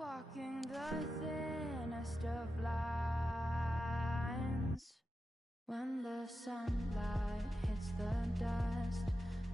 Walking the thinnest of lines. When the sunlight hits the dust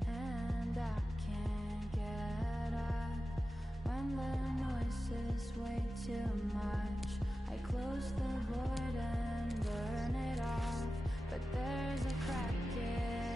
And I can't get up. When the noise is way too much I close the void and burn it off. But there's a crack in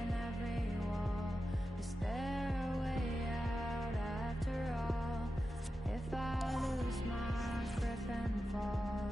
Thank you.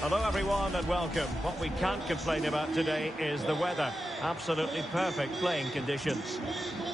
Hello everyone and welcome. What we can't complain about today is the weather. Absolutely perfect playing conditions.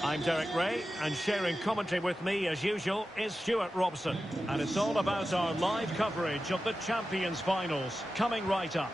I'm Derek Ray and sharing commentary with me as usual is Stuart Robson. And it's all about our live coverage of the Champions Finals coming right up.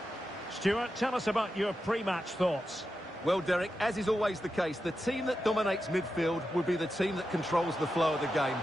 Stuart, tell us about your pre-match thoughts. Well, Derek, as is always the case, the team that dominates midfield will be the team that controls the flow of the game.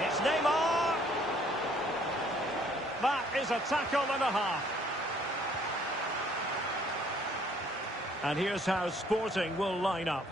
It's Neymar! That is a tackle and a half. And here's how Sporting will line up.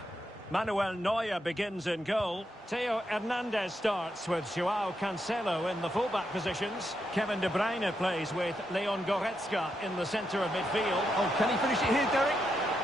Manuel Neuer begins in goal. Theo Hernandez starts with Joao Cancelo in the fullback positions. Kevin De Bruyne plays with Leon Goretzka in the centre of midfield. Oh, can he finish it here, Derek?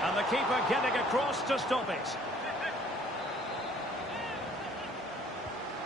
And the keeper getting across to stop it.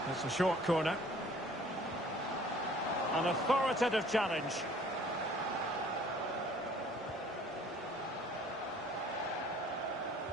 It's a short corner. An authoritative challenge.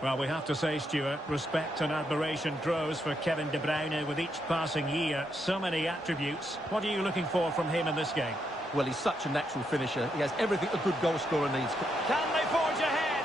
Well, we have to say, Stuart, respect and admiration grows for Kevin De Bruyne with each passing year. So many attributes. What are you looking for from him in this game? Well, he's such a natural finisher. He has everything a good goal scorer needs. Can they forge ahead?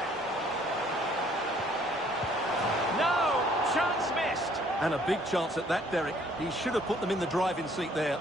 No! Chance missed! And a big chance at that, Derek. He should have put them in the driving seat there.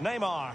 Neymar.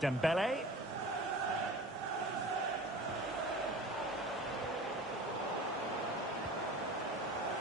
Dembele.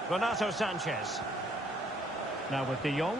Renato Sanches. Now with De Jong.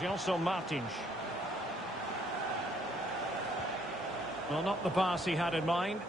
Gelson Martins. Well, not the pass he had in mind.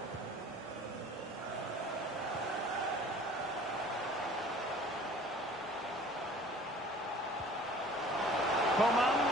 Coman.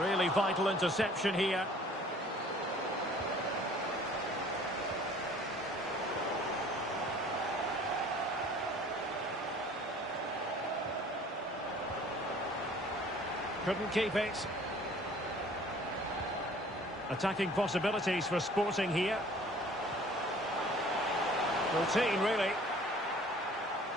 Really vital interception here. Couldn't keep it. Attacking possibilities for Sporting here. Routine, really.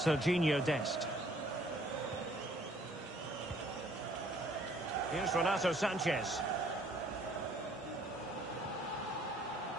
Sergiño Dest. Here's Renato Sanches.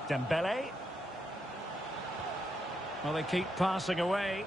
Dembele. Well, they keep passing away.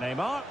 Neymar.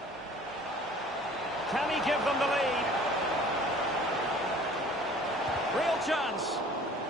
Can he give them the lead? Real chance.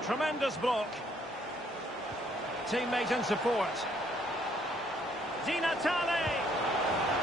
Tremendous block. Teammate and support. Di Natale.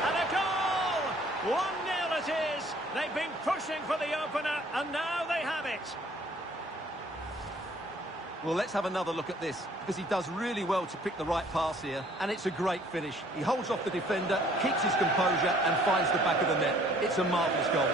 And a goal! 1-0 it is. They've been pushing for the opener, and now they have it. Well, let's have another look at this, because he does really well to pick the right pass here, and it's a great finish. He holds off the defender, keeps his composure, and finds the back of the net. It's a marvellous goal.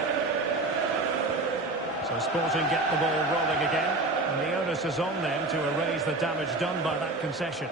So Sporting get the ball rolling again, and the onus is on them to erase the damage done by that concession.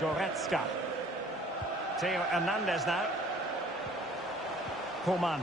Goretzka. Theo Hernandez now. Coman.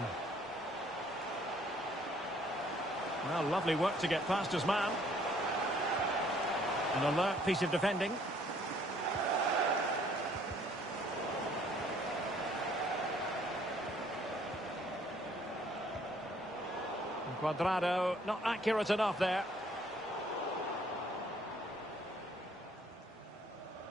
Well, lovely work to get past his man. An alert piece of defending. Cuadrado, not accurate enough there.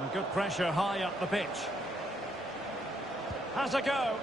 And good pressure high up the pitch. Has a go.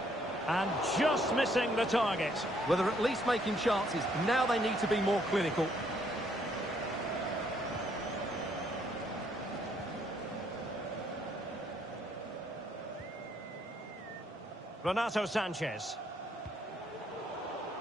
And just missing the target. Well, they're at least making chances. Now they need to be more clinical. Renato Sanches.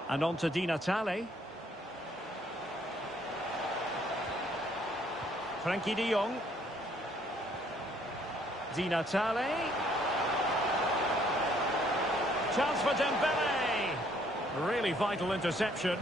And on to Di Natale. Frenkie de Jong. Di Natale. Chance for Dembele. Really vital interception.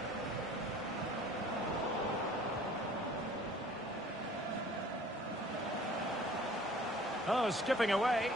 Oh, skipping away.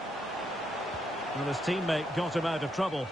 Well, his teammate got him out of trouble.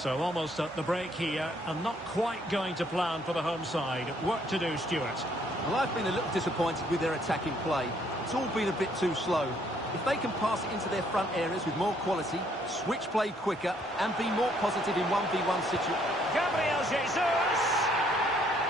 So almost at the break here, and not quite going to plan for the home side. Work to do, Stuart. Well, I've been a little disappointed with their attacking play. It's all been a bit too slow. If they can pass it into their front areas with more quality, switch play quicker, and be more positive in 1v1 situations... Gabriel Jesus!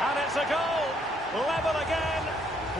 And it's a goal! Level again!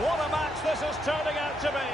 What a match this is turning out to be!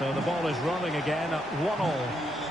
So the ball is rolling again at 1-all.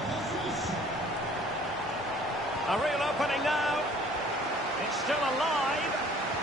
A real opening now. It's still alive.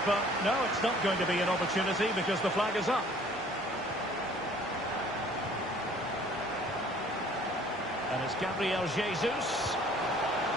But no, it's not going to be an opportunity because the flag is up. And it's Gabriel Jesus.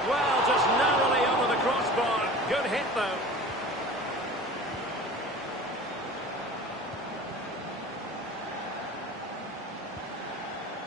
Well, just narrowly over the crossbar. Good hit, though.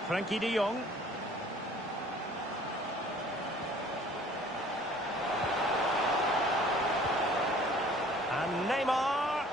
Frenkie de Jong. Neymar.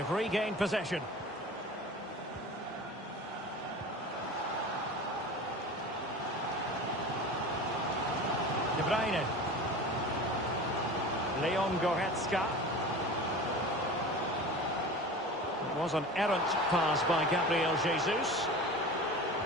They've regained possession. De Bruyne. Leon Goretzka. It was an errant pass by Gabriel Jesus.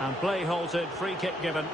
And play halted, free kick given.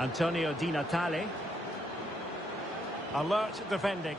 Antonio Di Natale. Alert defending.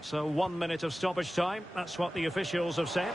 So one minute of stoppage time. That's what the officials have said.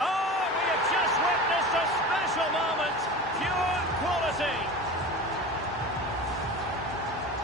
Oh, we have just witnessed a special moment. Pure quality.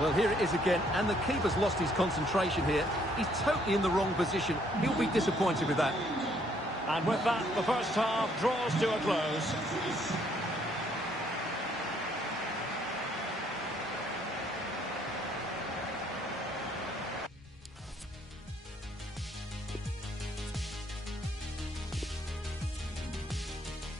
Well, here it is again, and the keeper's lost his concentration here. He's totally in the wrong position. He'll be disappointed with that. And with that, the first half draws to a close.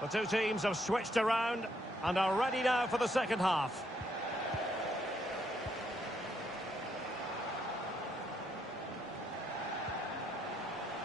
The two teams have switched around and are ready now for the second half.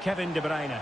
Kevin De Bruyne.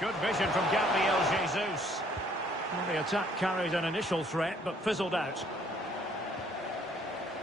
Good vision from Gabriel Jesus. The attack carried an initial threat, but fizzled out.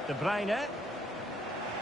De Bruyne.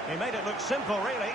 He made it look simple, really.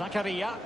Zakaria.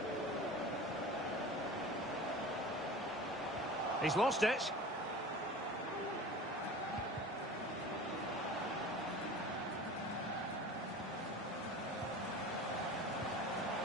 He's lost it.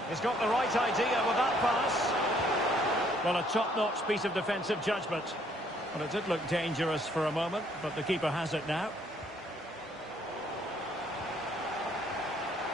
He's got the right idea with that pass. Well, a top-notch piece of defensive judgment. Well, it did look dangerous for a moment, but the keeper has it now.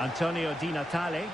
Antonio Di Natale.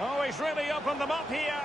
Oh, he's really opened them up here.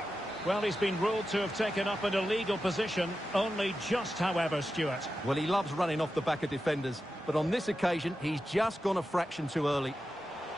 Well, he's been ruled to have taken up an illegal position, only just, however, Stuart. Well, he loves running off the back of defenders, but on this occasion, he's just gone a fraction too early.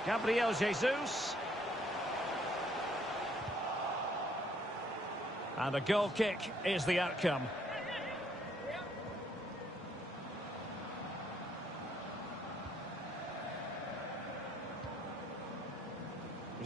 Gabriel Jesus. And a goal kick is the outcome.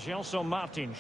Gelson Martins.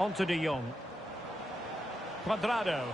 On to De Jong. Cuadrado.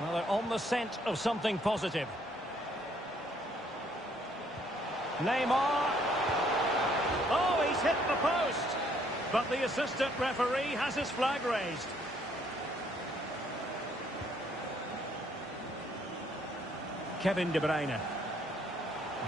Well, they're on the scent of something positive. Neymar. Oh, he's hit the post. But the assistant referee has his flag raised. Kevin De Bruyne.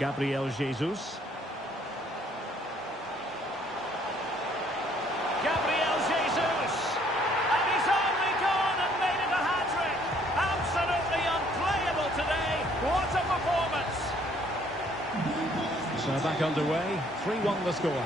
Gabriel Jesus. Back underway, 3-1 the score.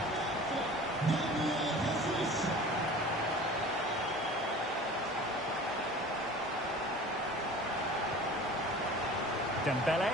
Dembele.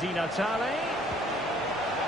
Di Natale.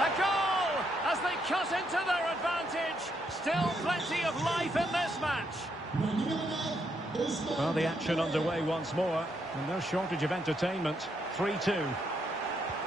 A goal as they cut into their advantage. Still plenty of life in this match. Well, the action underway once more. And no shortage of entertainment. 3-2.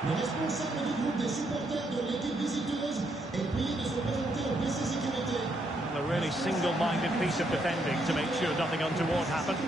Le responsable du groupe des supporters de l'équipe visiteuse est prié de se présenter au PC Sécurité. A really single-minded piece of defending to make sure nothing untoward happened.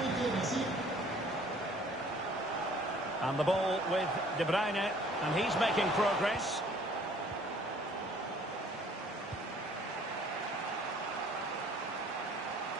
And the ball with De Bruyne, and he's making progress.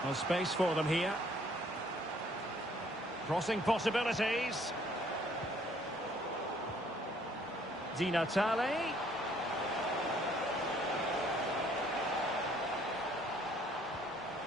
Well, space for them here. Crossing possibilities. Di Natale.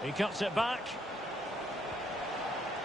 He cuts it back.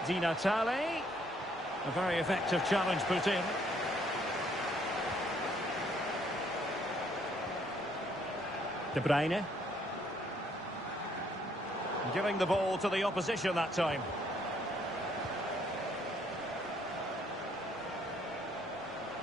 Di Natale. A very effective challenge put in. De Bruyne. Giving the ball to the opposition that time.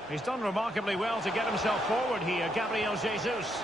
He's done remarkably well to get himself forward here, Gabriel Jesus.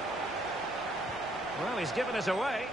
Well, he's given us away.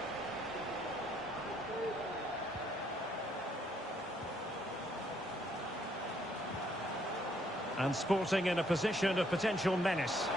And Sporting in a position of potential menace.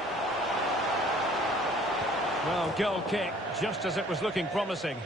Well, goal kick, just as it was looking promising.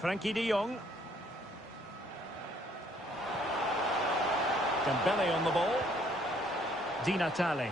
Frenkie de Jong. Dembele on the ball. Di Natale.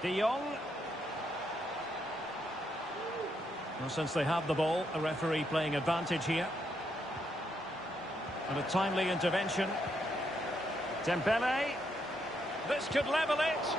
De Jong. Well, since they have the ball, a referee playing advantage here. And a timely intervention. Dembele. This could level it.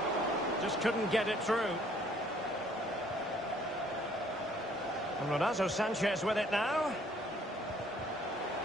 Just couldn't get it through. And Sanches with it now.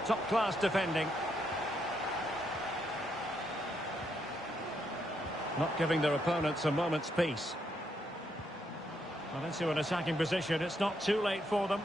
Top-class defending. Not giving their opponents a moment's peace. Well, into an attacking position. It's not too late for them.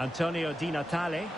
Antonio Di Natale.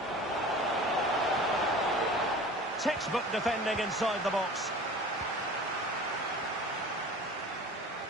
Textbook defending inside the box.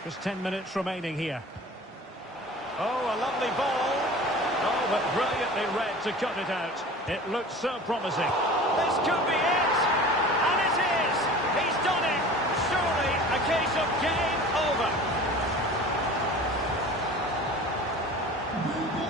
Just 10 minutes remaining here. Oh, a lovely ball. Oh, but brilliantly read to cut it out. It looks so promising. This could be it. And it is. He's done it. Surely a case of game over.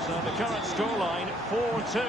So the current scoreline, 4-2.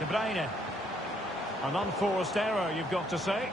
De Bruyne. An unforced error, you've got to say.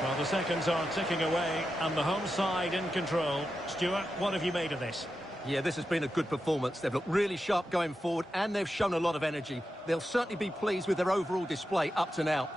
Well, the seconds are ticking away, and the home side in control. Stuart, what have you made of this? Yeah, this has been a good performance. They've looked really sharp going forward, and they've shown a lot of energy. They'll certainly be pleased with their overall display up to now.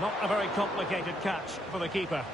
Not a very complicated catch for the keeper.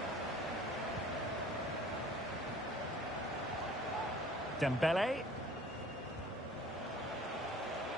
Dembele.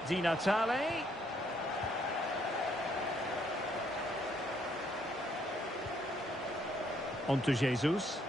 Di Natale. On to Jesus.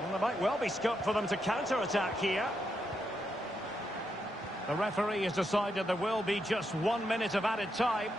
Well, there might well be scope for them to counter-attack here. The referee has decided there will be just one minute of added time.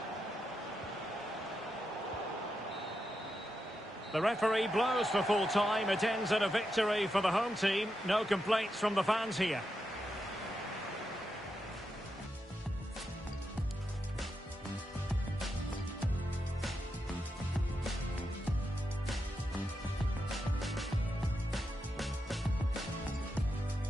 The referee blows for full time. It ends in a victory for the home team. No complaints from the fans here.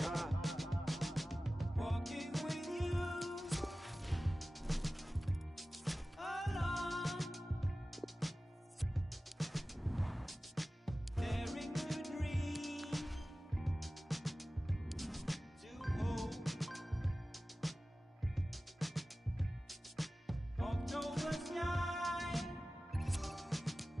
Walking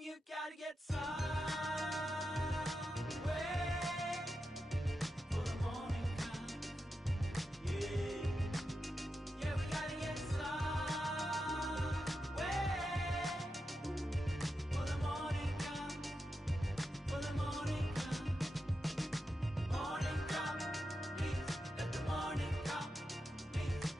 you, gotta get some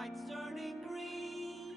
Lights turning green.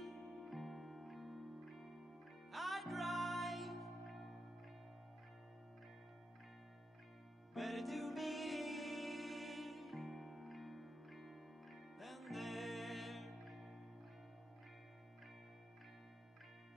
I drive. Better to here than there.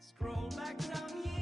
Scroll back some years.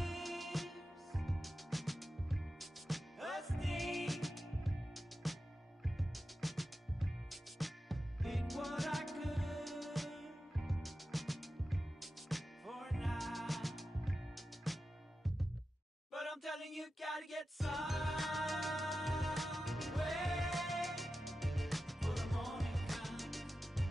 You, gotta get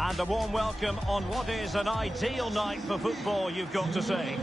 And a warm welcome on what is an ideal night for football, you've got to say.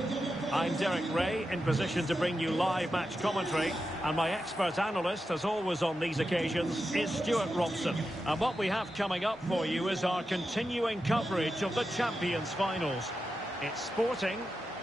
I'm Derek Ray, in position to bring you live match commentary. And my expert analyst, as always on these occasions, is Stuart Robson. And what we have coming up for you is our continuing coverage of the Champions Finals. It's Sporting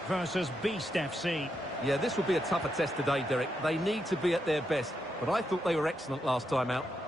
versus Beast FC. Yeah, this will be a tougher test today, Derek. They need to be at their best, but I thought they were excellent last time out.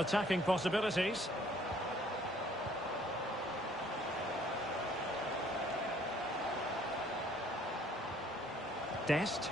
Attacking possibilities. Dest.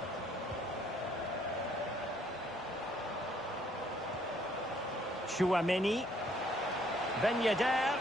Tchouaméni. Ben Yedder.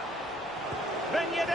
Ben Yedder!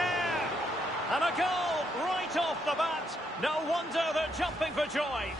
And a goal right off the bat. No wonder they're jumping for joy.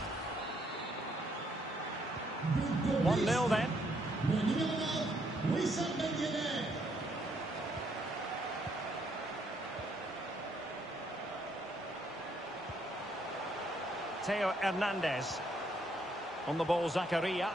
1-0 then. Theo Hernandez. On the ball, Zakaria.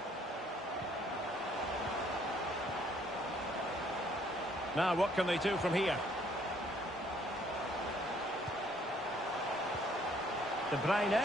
Now, what can they do from here? De Bruyne.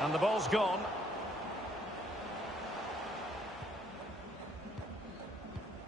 And the ball's gone.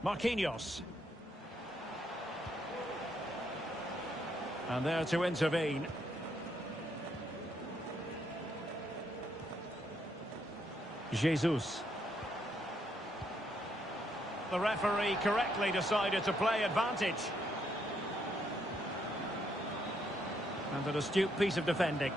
Marquinhos. And there to intervene. Jesus. The referee correctly decided to play advantage. And an astute piece of defending.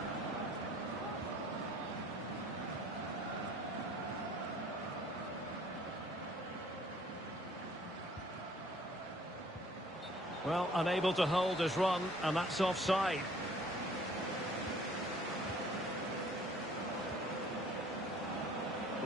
Well, unable to hold his run, and that's offside.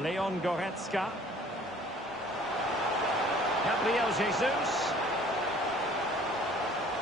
Leon Goretzka. Gabriel Jesus.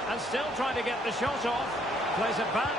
And still trying to get the shot off. Plays it back.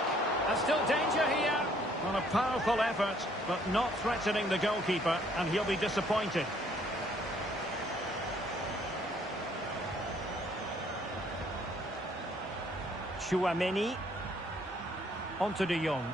And still danger here. On a powerful effort, but not threatening the goalkeeper, and he'll be disappointed. Tchouaméni. Onto de Jong.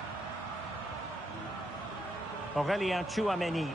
Aurelien Tchouaméni.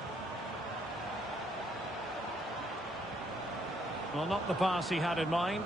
Well, not the pass he had in mind.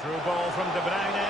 Through ball from De Bruyne.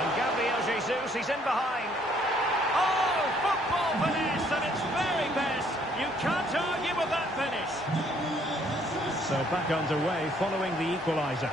And Gabriel Jesus, he's in behind. Oh, football finish at its So back underway following the equaliser.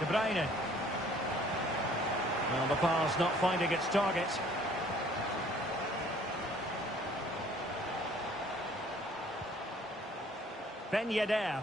De Bruyne. Well, the pass not finding its target. Ben Yedder.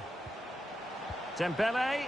Dembele.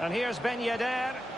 And here's Ben Yedder.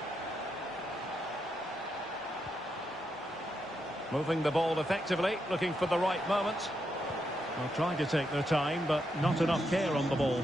Moving the ball effectively, looking for the right moment. Well, trying to take their time, but not enough care on the ball.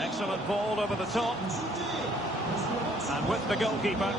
Excellent ball over the top. And with the goalkeeper.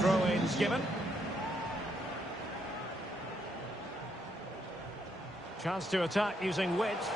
Throw-ins given. Chance to attack using width.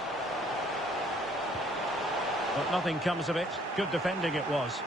But nothing comes of it. Good defending it was.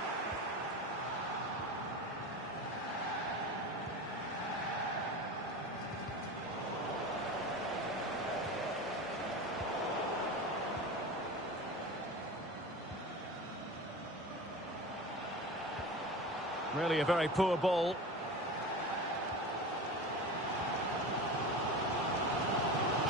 Really a very poor ball.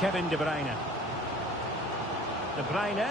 Kevin De Bruyne. De Bruyne.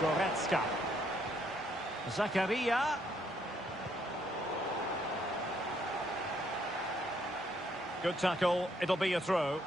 Goretzka. Zakaria. Good tackle. It'll be a throw.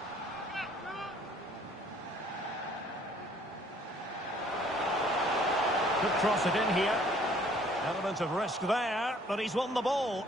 Could cross it in here. Element of risk there, but he's won the ball.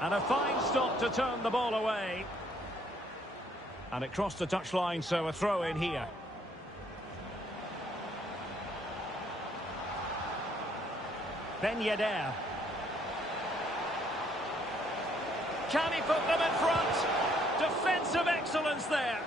And a fine stop to turn the ball away. And it crossed the touchline, so a throw in here. Ben Yedder. Can he put them in front? Defensive excellence there.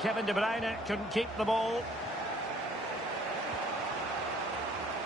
Kevin De Bruyne couldn't keep the ball.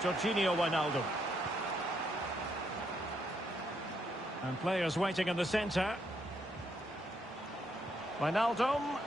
Georginio Wijnaldum. And players waiting in the centre. Wijnaldum.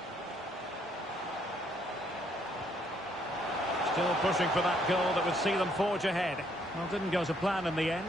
Still pushing for that goal that would see them forge ahead. Well, didn't go to plan in the end.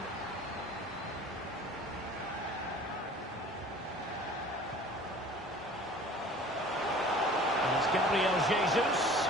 And it's Gabriel Jesus.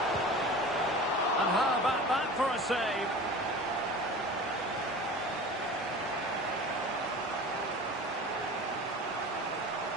And how about that for a save?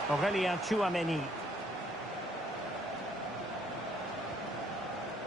Aurelien Tchouaméni.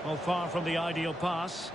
Well, far from the ideal pass.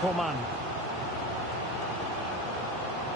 Coman.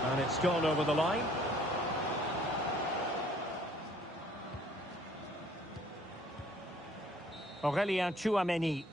And it's gone over the line. Aurelien Tchouaméni.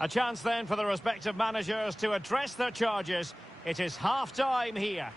A chance then for the respective managers to address their charges. It is half-time here.